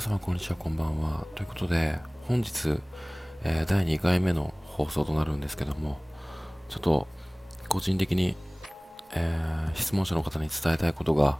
皆様こんにちはこんばんは。ということで本日、えー、第2回目の放送となるんですけどもちょっと個人的に、えー、質問者の方に伝えたいことが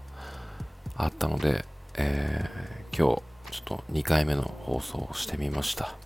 あったので、えー、今日ちょっと2回目の放送をしてみました、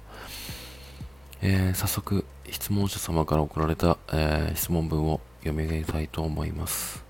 え早速質問者様から送られた、え質問文を読み上げたいと思います。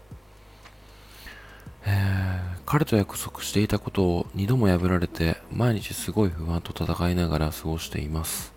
えー、彼と約束していたことを2度も破られて毎日すごい不安と戦いながら過ごしています。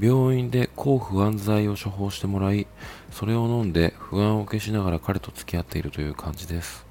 病院で抗不安剤を処方してもらいそれを飲んで不安を消しながら彼と付き合っているという感じです。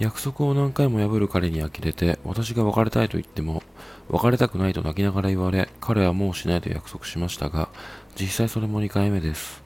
約束を何回も破る彼に呆れて私が別れたいと言っても別れたくないと泣きながら言われ彼はもうしないと約束しましたが実際それも2回目です。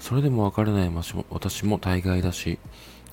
それでも別れない私も大概だし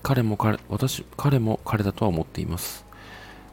彼も彼私彼も彼だとは思っています。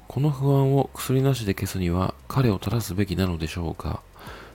この不安を薬なしで消すには彼を正すべきなのでしょうか？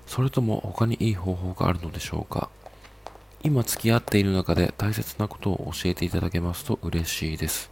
それとも他にいい方法があるのでしょうか？今付き合っている中で大切なことを教えていただけますと嬉しいです、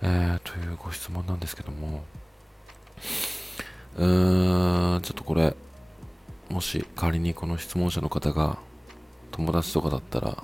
えー、というご質問なんですけども。うーんちょっとこれもし仮にこの質問者の方が友達とかだったら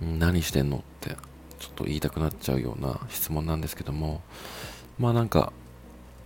何してんの？ってちょっと言いたくなっちゃうような質問なんですけどもまあなんか、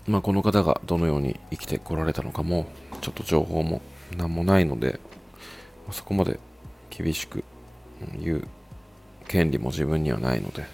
まあ、この方がどのように生きてこられたのかもちょっと情報も何もないのでそこまで厳しく言う権利も自分にはないので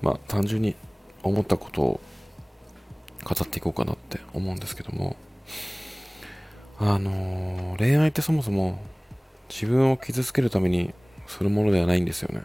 まあ単純に思ったことを語っていこうかなって思うんですけどもあのー、恋愛ってそもそも自分を傷つけるためにするものではないんですよね。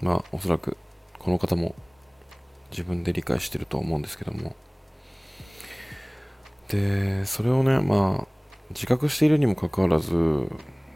まあおそらくこの方も自分で理解してると思うんですけども。でそれをねまあ自覚しているにもかかわらず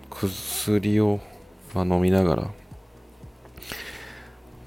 薬を、まあ、飲みながら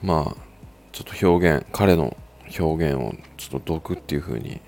まあちょっと表現彼の表現をちょっと毒っていう風に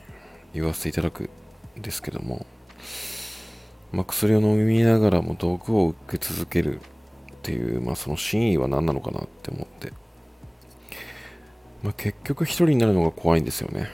言わせていただくんですけども、まあ、薬を飲みながらも毒を受け続けるっていう、まあ、その真意は何なのかなって思って、まあ、結局一人になるのが怖いんですよね。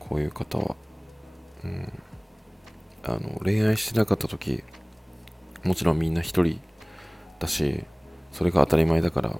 こういう方は、うん、あの恋愛してなかった時もちろんみんな一人だしそれが当たり前だから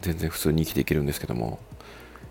全然普通に生きていけるんですけども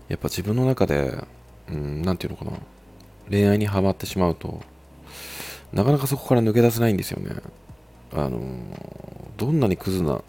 やっぱ自分の中で何、うん、て言うのかな。恋愛にはまってしまうとなかなかそこから抜け出せないんですよね。あのどんなにクズな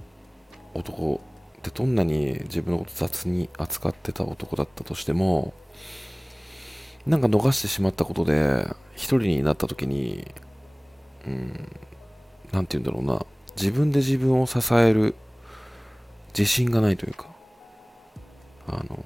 男ってどんなに自分のこと雑に扱ってた男だったとしてもなんか逃してしまったことで一人になった時にうん何て言うんだろうな自分で自分を支える自信がないというかあの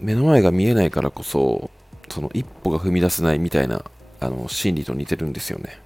目の前が見えないからこそその一歩が踏み出せないみたいなあの心理と似てるんですよね。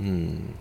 うん。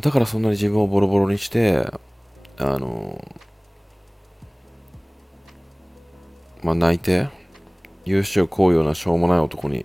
だからそんなに自分をボロボロにして、あの、まあ、泣いて、勇姿をこうようなしょうもない男に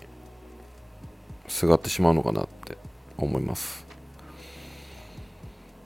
すがってしまうのかなって思います。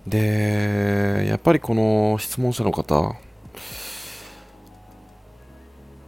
で、やっぱりこの質問者の方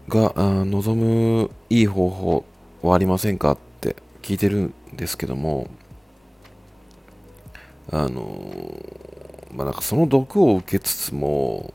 が望むいい方法はありませんかって聞いてるんですけども、あのまあなんかその毒を受けつつも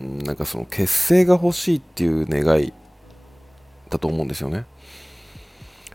なんかその結成が欲しいっていう願いだと思うんですよね。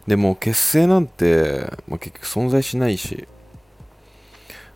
でも結成なんて、まあ、結局存在しないし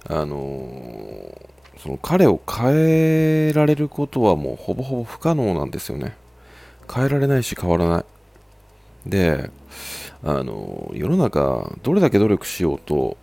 あのその彼を変えられることはもうほぼほぼ不可能なんですよね。変えられないし変わらない。であの世の中どれだけ努力しようと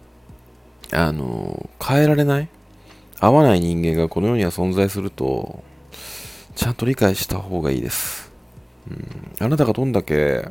あの、変えられない？合わない人間がこの世には存在すると、ちゃんと理解した方がいいです。うん、あなたがどんだけ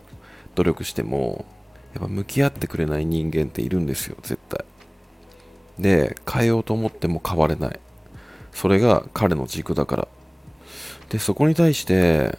努力しても、やっぱ向き合ってくれない人間っているんですよ、絶対。で、変えようと思っても変われない。それが彼の軸だから。で、そこに対して、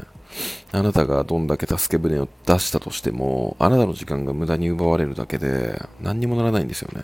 あなたがどんだけ助け舟を出したとしても、あなたの時間が無駄に奪われるだけで、何にもならないんですよね。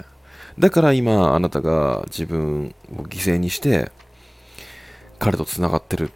だから今あなたが自分を犠牲にして彼とつながってるっ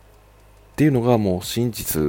ていうのがもう真実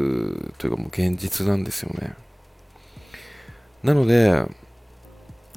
というかもう現実なんですよね。なので、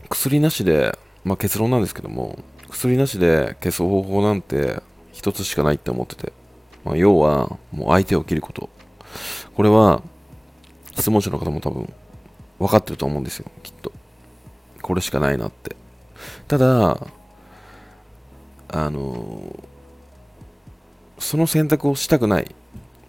薬なしで、まあ、結論なんですけども、薬なしで消す方法なんて一つしかないって思ってて、まあ、要はもう相手を切ること。これは質問者の方も多分分かってると思うんですよ、きっと。これしかないなって。ただ、あのその選択をしたくない。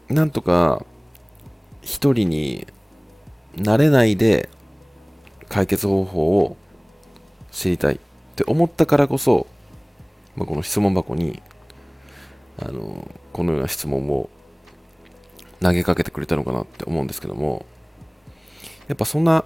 なんとか一人になれないで解決方法を知りたいって思ったからこそ、まあ、この質問箱にあのこのような質問を投げかけてくれたのかなって思うんですけどもやっぱそんな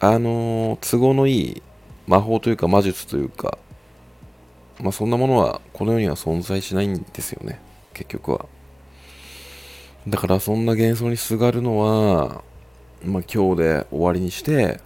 あの都合のいい魔法というか魔術というかまあそんなものはこの世には存在しないんですよね。結局は。だからそんな幻想にすがるのはまあ今日で終わりにして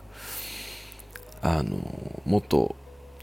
あのもっと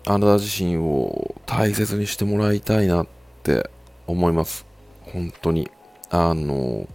あなた自身を大切にしてもらいたいなって思います。本当に。あの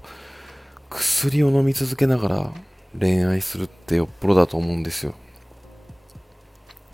薬を飲み続けながら恋愛するってよっぽどだと思うんですよ、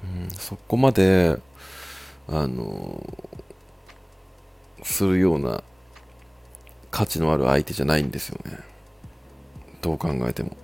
うん、そこまであのするような価値のある相手じゃないんですよね。どう考えても。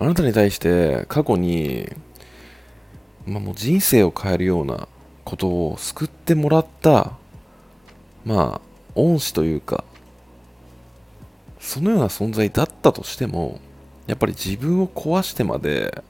あなたに対して過去に、まあ、もう人生を変えるようなことを救ってもらったまあ恩師というかそのような存在だったとしてもやっぱり自分を壊してまで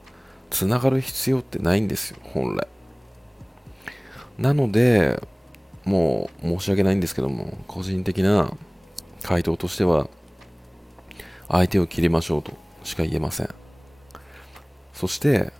つながる必要ってないんですよ本来。なのでもう申し訳ないんですけども個人的な回答としては相手を切りましょうとしか言えません。そして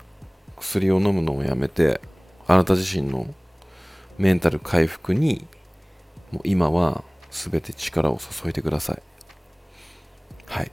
薬を飲むのをやめてあなた自身のメンタル回復にもう今は全て力を注いでください。はい。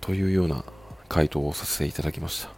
というような回答をさせていただきました。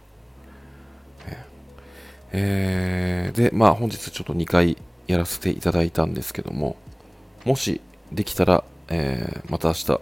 えー、でまあ本日ちょっと2回やらせていただいたんですけどももしできたら、えー、また明日、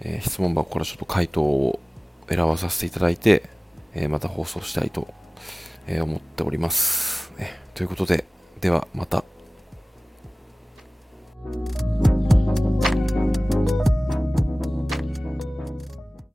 えー、質問箱からちょっと回答を選ばさせていただいてえー、また放送したいと、え思っております、ということで、ではまた。